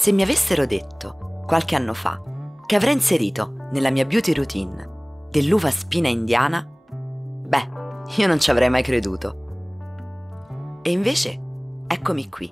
Se mi avessero detto, qualche anno fa, che avrei inserito nella mia beauty routine dell'uva spina indiana, beh, io non ci avrei mai creduto. E invece, eccomi qui,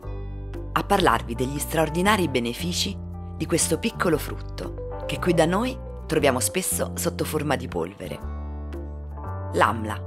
a parlarvi degli straordinari benefici di questo piccolo frutto che qui da noi troviamo spesso sotto forma di polvere. L'amla.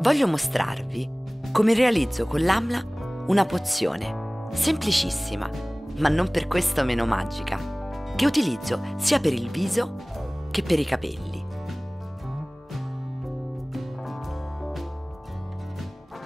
Voglio mostrarvi come realizzo con l'amla una pozione, semplicissima, ma non per questo meno magica, che utilizzo sia per il viso che per i capelli.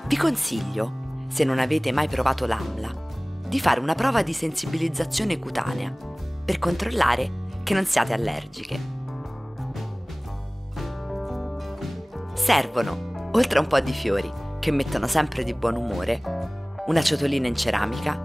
Vi consiglio, se non avete mai provato l'AMLA, di fare una prova di sensibilizzazione cutanea per controllare che non siate allergiche. Servono, oltre a un po' di fiori, che mettono sempre di buon umore, una ciotolina in ceramica,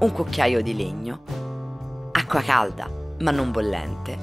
un cucchiaio di legno, acqua calda ma non bollente,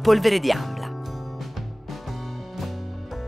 polvere di amla.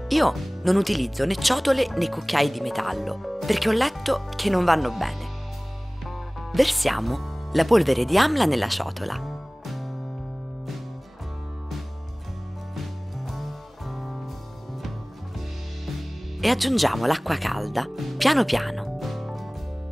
Io non utilizzo né ciotole né cucchiai di metallo perché ho letto che non vanno bene. Versiamo la polvere di amla nella ciotola. E aggiungiamo l'acqua calda piano piano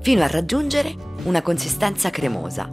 fino a raggiungere una consistenza cremosa.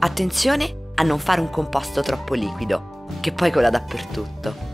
Attenzione a non fare un composto troppo liquido, che poi cola dappertutto.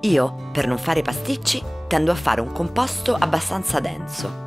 Io, per non fare pasticci, tendo a fare un composto abbastanza denso.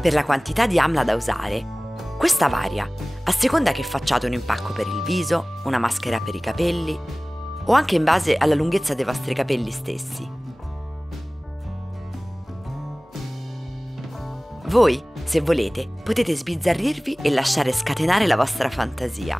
Per la quantità di amla da usare, questa varia a seconda che facciate un impacco per il viso, una maschera per i capelli o anche in base alla lunghezza dei vostri capelli stessi. Voi, se volete, potete sbizzarrirvi e lasciare scatenare la vostra fantasia.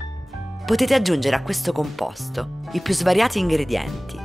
Potete aggiungere a questo composto i più svariati ingredienti.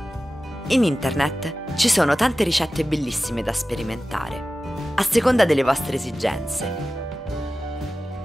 In internet ci sono tante ricette bellissime da sperimentare, a seconda delle vostre esigenze.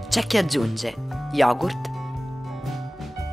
C'è chi aggiunge yogurt,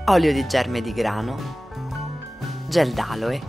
olio di germe di grano, gel d'aloe,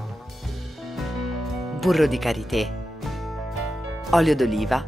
burro di karité, olio d'oliva,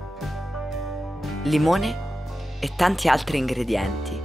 limone e tanti altri ingredienti.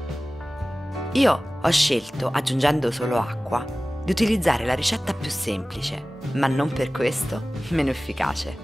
Io ho scelto, aggiungendo solo acqua, di utilizzare la ricetta più semplice, ma non per questo meno efficace.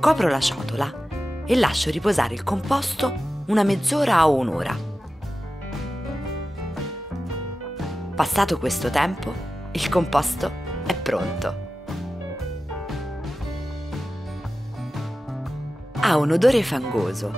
Copro la ciotola e lascio riposare il composto una mezz'ora o un'ora Passato questo tempo, il composto è pronto. Ha un odore fangoso,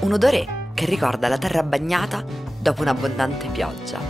un odore che ricorda la terra bagnata dopo un'abbondante pioggia,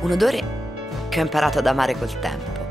un odore che ho imparato ad amare col tempo.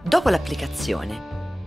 Dopo l'applicazione,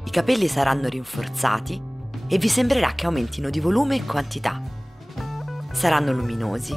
i capelli saranno rinforzati e vi sembrerà che aumentino di volume e quantità saranno luminosi,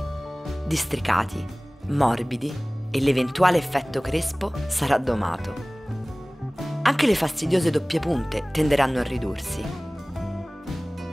districati, morbidi e l'eventuale effetto crespo sarà domato. Anche le fastidiose doppie punte tenderanno a ridursi.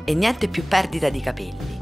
E niente più perdita di capelli.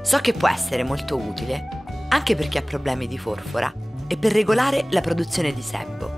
So che può essere molto utile anche per chi ha problemi di forfora e per regolare la produzione di sebo.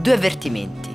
Due avvertimenti.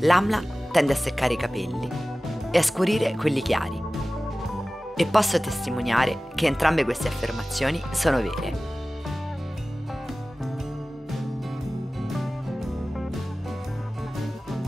L'amla tende a seccare i capelli e a scurire quelli chiari e posso testimoniare che entrambe queste affermazioni sono vere.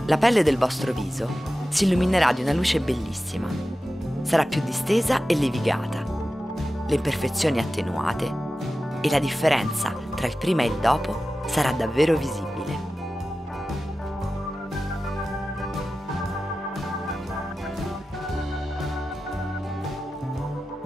La pelle del vostro viso si illuminerà di una luce bellissima, sarà più distesa e levigata, le imperfezioni attenuate e la differenza tra il prima e il dopo sarà davvero visibile.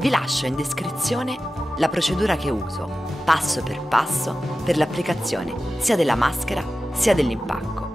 Vi lascio in descrizione la procedura che uso, passo per passo, per l'applicazione sia della maschera sia dell'impacco.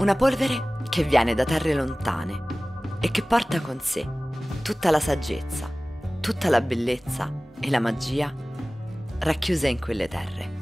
Una polvere che viene da terre lontane e che porta con sé tutta la saggezza, tutta la bellezza e la magia racchiuse in quelle terre.